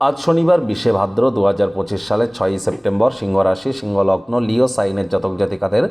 আজ শনিবার, বিশে ভাদ্র দু হাজার পঁচিশ সালের ছয়ই সেপ্টেম্বর সিংহ রাশি সিংহ লগ্ন লিও সাইনের জাতক জাতিকাদের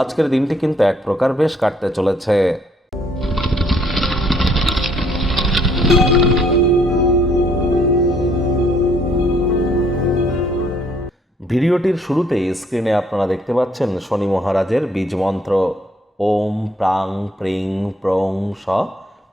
আজকের দিনটি কিন্তু এক প্রকার বেশ কাটতে চলেছে। ভিডিওটির শুরুতেই স্ক্রিনে আপনারা দেখতে পাচ্ছেন শনি মহারাজের বীজ মন্ত্র। ওম প্রাং প্রিং প্রং স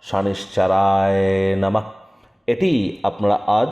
শনিশ্চারায় নামা। এটি আপনারা আজ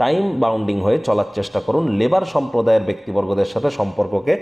টাইম বাউন্ডিং হয়ে চলার চেষ্টা করুন, লেবার সম্প্রদায়ের ব্যক্তিবর্গদের সাথে সম্পর্ককে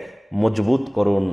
মজবুত করুন।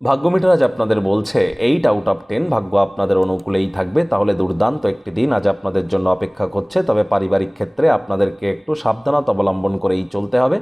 ভাগ্যমিটার আজ আপনাদের বলছে এইট আউট অফ টেন ভাগ্য আপনাদের অনুকূলেই থাকবে। তাহলে দুর্দান্ত একটি দিন আজ আপনাদের জন্য অপেক্ষা করছে, তবে পারিবারিক ক্ষেত্রে আপনাদেরকে একটু সাবধানতা অবলম্বন করেই চলতে হবে।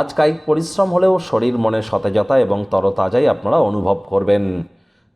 আজ কায়িক পরিশ্রম হলেও শরীর, মনে সতেজতা এবং তরতাজাই আপনারা অনুভব করবেন।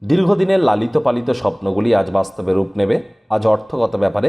দীর্ঘদিনের লালিত পালিত স্বপ্নগুলি আজ বাস্তবে রূপ নেবে। আজ অর্থগত ব্যাপারে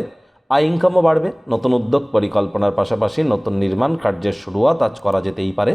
আয় ইনকামও বাড়বে, নতুন উদ্যোগ পরিকল্পনার পাশাপাশি নতুন নির্মাণ কার্যের শুরুয়াত আজ করা যেতেই পারে।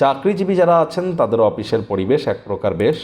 চাকরিজীবী যারা আছেন, তাদের অফিসের পরিবেশ এক প্রকার বেশ।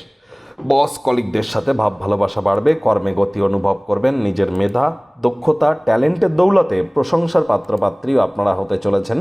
বস কলিকদের সাথে ভাব ভালোবাসা বাড়বে, কর্মে গতি অনুভব করবেন, নিজের মেধা, দক্ষতা, ট্যালেন্টের দৌলতে প্রশংসার পাত্রপাত্রীও আপনারা হতে চলেছেন।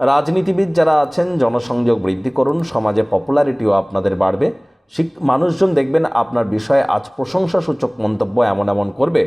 রাজনীতিবিদ যারা আছেন, জনসংযোগ বৃদ্ধি করুন, সমাজে পপুলারিটিও আপনাদের বাড়বে। মানুষজন দেখবেন আপনার বিষয়ে আজ প্রশংসাসূচক মন্তব্য এমন এমন করবে,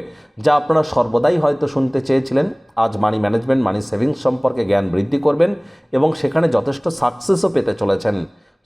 যা আপনারা সর্বদাই হয়তো শুনতে চেয়েছিলেন। আজ মানি ম্যানেজমেন্ট মানি সেভিংস সম্পর্কে জ্ঞান বৃদ্ধি করবেন এবং সেখানে যথেষ্ট সাকসেসও পেতে চলেছেন।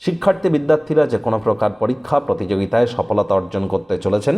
শিক্ষার্থী বিদ্যার্থীরা যে কোনো প্রকার পরীক্ষা, প্রতিযোগিতায় সফলতা অর্জন করতে চলেছেন।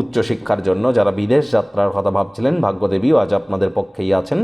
উচ্চশিক্ষার জন্য যারা বিদেশ যাত্রার কথা ভাবছিলেন, ভাগ্যদেবীও আজ আপনাদের পক্ষেই আছেন।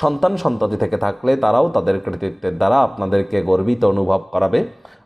সন্তান সন্ততি থেকে থাকলে তারাও তাদের কৃতিত্বের দ্বারা আপনাদেরকে গর্বিত অনুভব করাবে।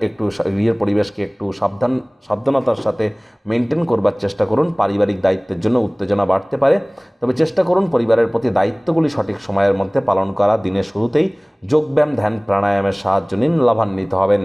একটু রিয়ের পরিবেশকে একটু সাবধান, সাবধানতার সাথে মেনটেন করবার চেষ্টা করুন। পারিবারিক দায়িত্বের জন্য উত্তেজনা বাড়তে পারে। তবে চেষ্টা করুন পরিবারের প্রতি দায়িত্বগুলি সঠিক সময়ের মধ্যে পালন করা। দিনের শুরুতেই যোগব্যায়াম, ধ্যান, প্রাণায়ামের সাহায্য নিন। লাভান্বিত হবেন।